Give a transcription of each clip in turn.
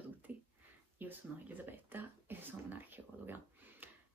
Ciao a tutti, io sono Elisabetta e sono un'archeologa.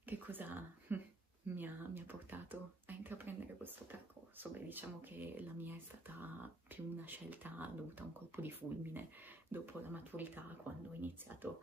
Che cosa mi ha, mi ha portato a intraprendere questo percorso? Beh, diciamo che la mia è stata più una scelta dovuta a un colpo di fulmine dopo la maturità, quando ho iniziato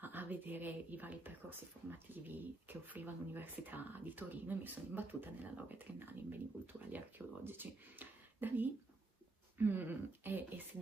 a, a vedere i vari percorsi formativi che offriva l'Università di Torino e mi sono imbattuta nella laurea triennale in beni culturali archeologici. Da lì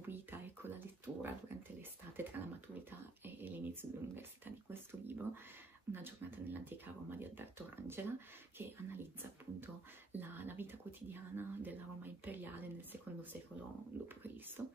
seguita ecco, la lettura durante l'estate tra la maturità e, e l'inizio dell'università di questo libro, Una giornata nell'antica Roma di Alberto Rangela, che analizza appunto la, la vita quotidiana della Roma imperiale nel secondo secolo d.C.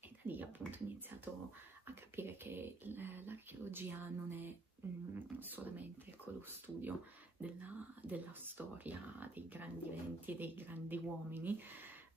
E da lì appunto ho iniziato a capire che l'archeologia non è mh, mm, solamente ecco, lo studio della, della storia, dei grandi eventi e dei grandi uomini,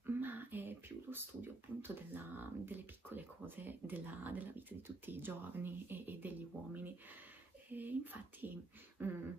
ma è più lo studio appunto della, delle piccole cose della, della, vita di tutti i giorni e, e degli uomini. E infatti mm,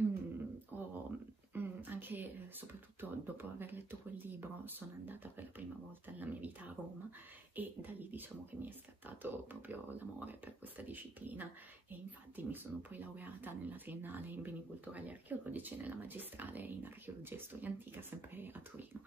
mm, ho mm, anche eh, soprattutto dopo aver letto quel libro sono andata per la prima volta nella mia vita a Roma e da lì diciamo che mi è scattato proprio l'amore per questa disciplina e infatti mi sono poi laureata nella triennale in beni culturali archeologici e nella magistrale in archeologia e storia antica sempre a Torino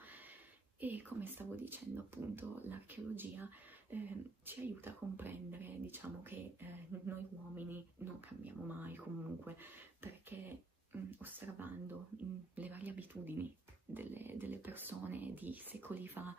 e come stavo dicendo appunto l'archeologia eh, ci aiuta a comprendere diciamo che eh, noi uomini non cambiamo mai comunque perché mh, mm, osservando mh, mm, le varie abitudini delle, delle, persone di secoli fa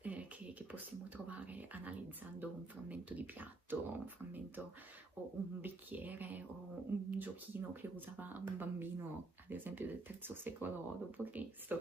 eh, che, che, possiamo trovare analizzando un frammento di piatto, un frammento o un bicchiere o un giochino che usava un bambino ad esempio del terzo secolo d.C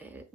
eh,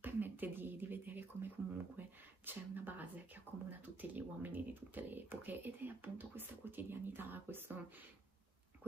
permette di, di, vedere come comunque c'è una base che accomuna tutti gli uomini di tutte le epoche. Ed è appunto questa quotidianità, questo,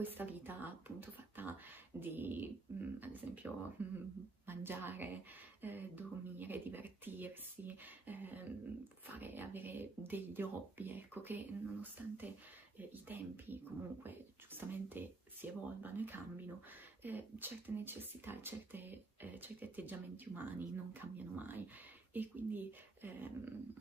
questa vita appunto fatta di mh, ad esempio mh, mangiare, eh, dormire, divertirsi, eh, fare, avere degli hobby, ecco che nonostante eh, i tempi comunque giustamente si evolvano e cambino, eh, certe necessità e eh, certi atteggiamenti umani non cambiano mai. E quindi ehm,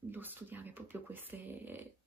lo studiare proprio queste,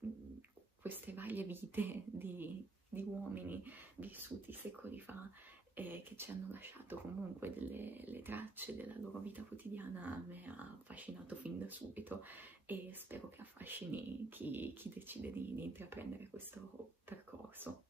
queste varie vite di, di, uomini vissuti secoli fa eh, che ci hanno lasciato comunque delle tracce della loro vita quotidiana mi ha affascinato fin da subito e spero che affascini chi, chi decide di, di intraprendere questo percorso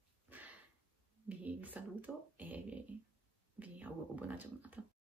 vi, vi saluto e vi auguro buona giornata.